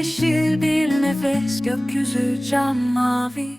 nefes gökyüzü cam mavi.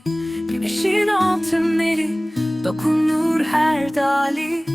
Güneşin altın neri dokunur her dali.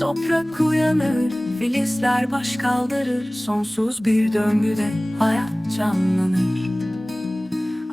Toprak uyanır filizler baş kaldırır. Sonsuz bir döngüde hayat canlanır.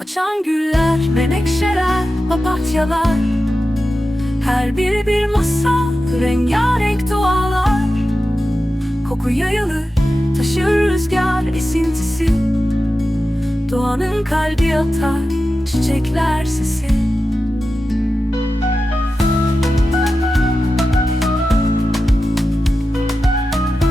Açan güller, menekşeler, papatyalar. Her biri bir masal, rengarenk dualar. Koku yayılır, taşır rüzgar esintisi Doğanın kalbi atar, çiçekler sesi.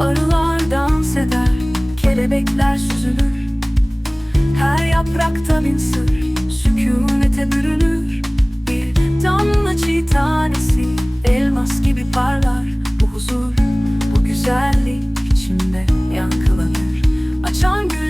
Arılar dans eder, kelebekler süzülür. Her yaprakta bin sır, sükunete bürünür. Bir damla çiğ tanesi, elmas gibi parlar Bu huzur, bu yankılanır Açan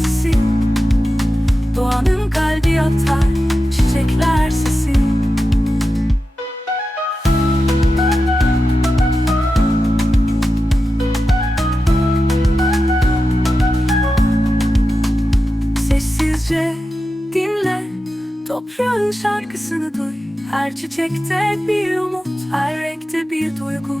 toprağın şarkısını duy. Her çiçekte bir umut, her renkte bir duygu.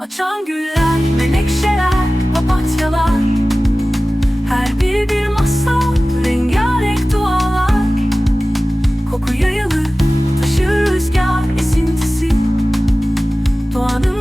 Açan güller,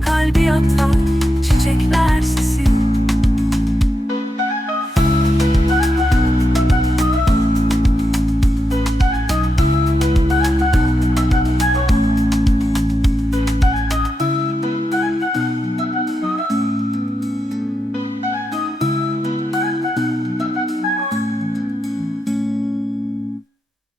kalbi çiçekler